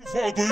Volta aí,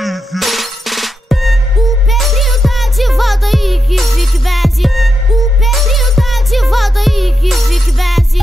O Pedrinho tá de volta aí, que fique bad. O Pedrinho tá de volta aí, que fique bad.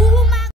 Uma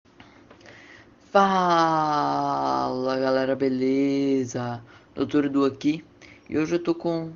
Fala galera, beleza? Doutor Edu aqui e hoje eu tô com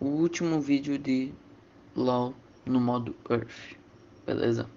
o último vídeo de LOL no modo Earth, beleza?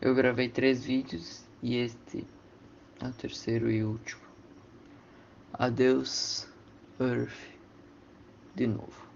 Eu gravei três vídeos e este é o terceiro e último. Adeus Earth de novo.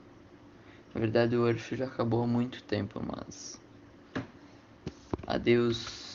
Na verdade o Earth já acabou há muito tempo, mas adeus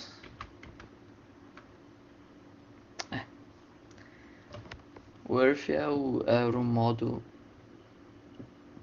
O Earth é o, era o modo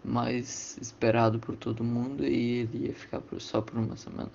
mais esperado por todo mundo e ele ia ficar por, só por uma semana.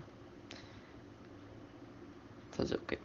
Fazer o quê?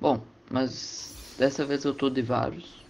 Bom, mas dessa vez eu tô de vários.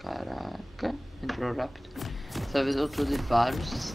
Caraca, entrou rápido. Dessa vez eu de vários.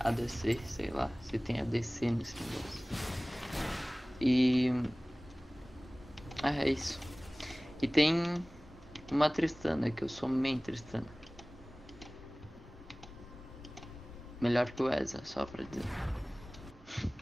ADC, sei lá, se tem ADC nesse negócio. E. É isso. E tem uma Tristana, que eu sou main Tristana. Melhor que o Eza, só pra dizer.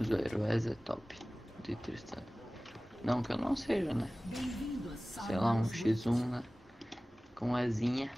Zoeiro, o Eza é top de Tristana. Não que eu não seja, né? Sei lá, um X1, né? Com Ezinha.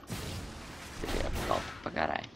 Seria top pra caralho.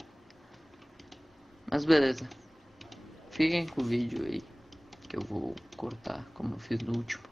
Mas beleza. Fiquem com o vídeo aí. Que eu vou cortar como eu fiz no último.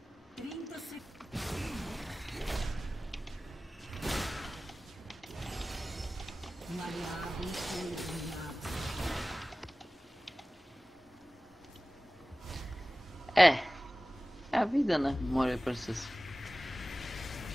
É. É a vida, né? Morrer pra essas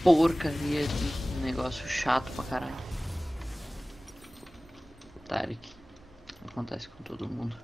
porcaria de negócio chato pra caralho. Tarek. Acontece com todo mundo.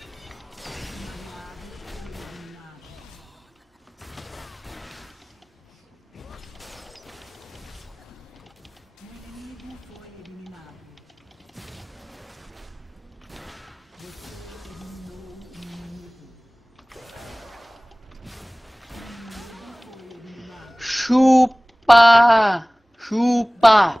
Chupa! Chupa!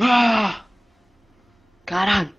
Ah! Caralho!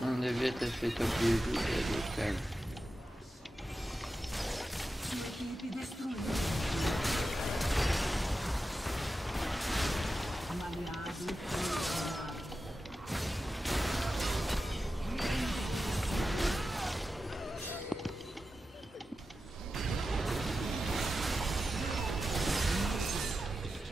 Não devia ter feito a build do cara.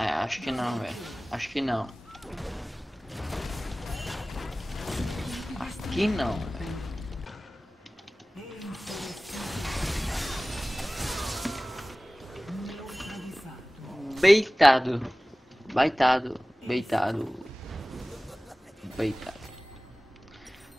É, acho que não, velho. Acho que não. Aqui não, velho. Beitado. Baitado. Beitado. Beitado.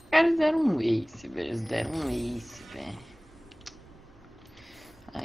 Os caras deram um ace, velho. Eles deram um ace, velho.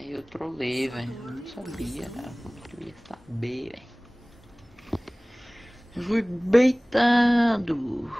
Eu trolei, velho. Não sabia, cara. Que eu ia saber, velho? Fui beitado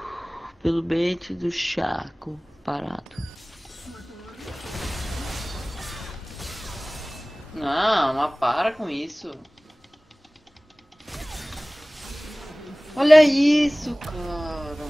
pelo bait do Chaco parado. Não, mas para com isso. Olha isso, cara.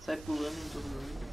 Sai pulando em todo mundo.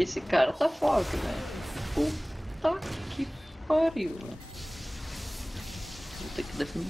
Esse cara tá forte, velho. Puta que pariu, velho. Vou ter que defender.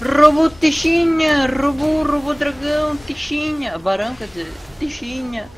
Robô Tichinha! Robô, robô dragão, Tichinha! Barão, quer dizer, Tichinha!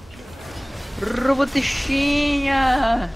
Robô Tichinha!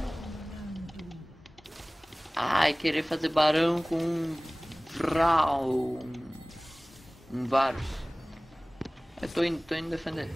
Ai, querer fazer barão com um Vral. Um Varus. Eu tô indo, tô indo defender.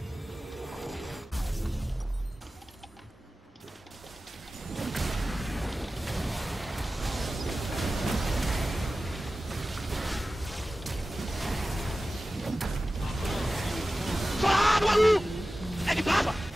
É de!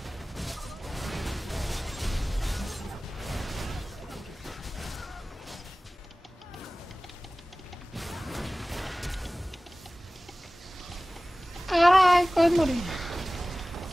Morri.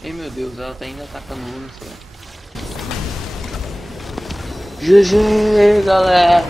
Ei meu Deus, ela tá ainda atacando o Lúcio, velho. GG, galera!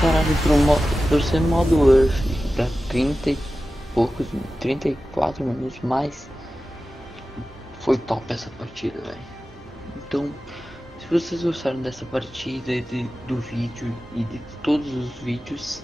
Caralho, pro mo por ser modo Earth, pra 30 e poucos, 34 minutos mais, foi top essa partida, velho. Então, se vocês gostaram dessa partida e de, do vídeo e de todos os vídeos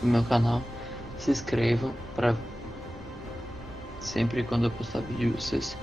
do meu canal, se inscrevam para sempre quando eu postar vídeo vocês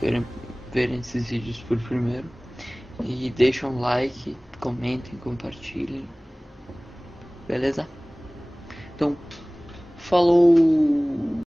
verem, verem esses vídeos por primeiro e deixem um like, comentem, compartilhem, beleza? Então, falou!